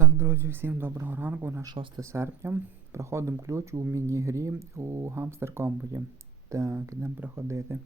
Так, друзі, всім доброго ранку на 6 серпня. Проходимо ключ у міні-грі у гамстер комботі. Так, ідемо проходити.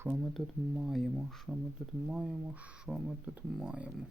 Що ми тут маємо? Що ми тут маємо? Що ми тут маємо?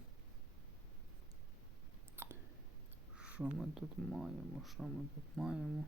Що ми тут маємо? Що ми тут маємо?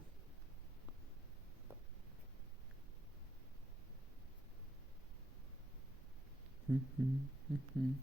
Мгм, мгм.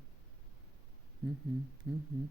Мгм, мгм.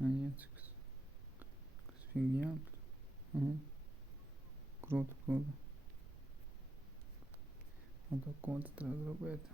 А якась якась фігня. Круто, круто. Отак от треба зробити.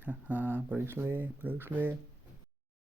Ха-ха, пройшли, пройшли.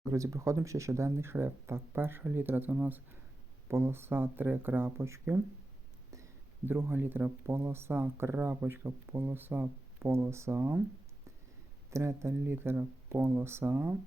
Друзі, проходимо ще щоденний шрифт. Так, перша літера це у нас полоса три крапочки. Друга літера полоса, крапочка, полоса, полоса. Третя літера полоса.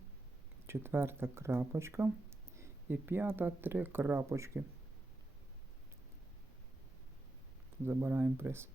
Четверта крапочка. І п'ята три крапочки. Забираємо приз.